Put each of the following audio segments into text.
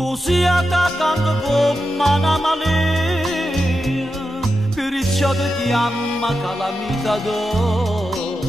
atacando gomma na malia perciò ti chiama calamita do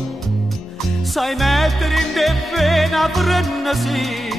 sai mettere in defena prennasi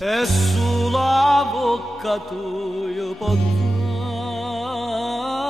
e sulla bocca tua io posso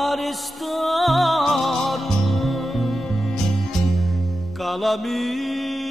fare stare calamita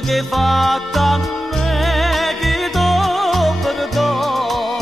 quello che fatta a me che do perdono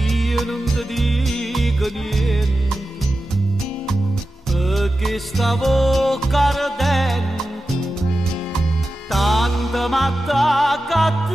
io non ti dico niente perché sta bocca ardente tanto m'attacca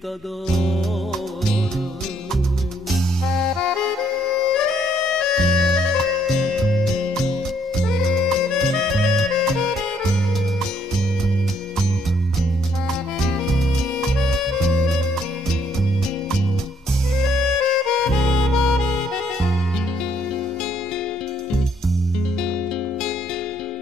t'adoro.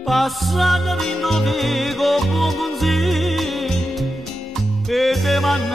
Passada di novigo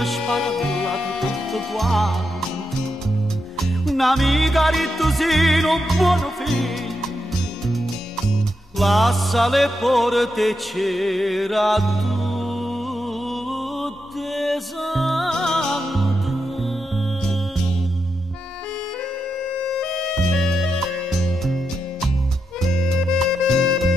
te manna sparato tutto quanto Un'amica ritusino un buono figlio Lascia le porte c'era tutte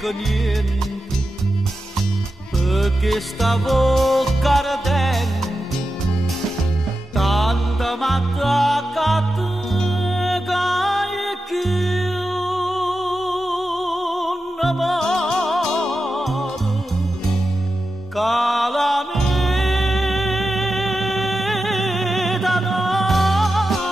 caliente perché sta bocca ardente tanta matta cattiva che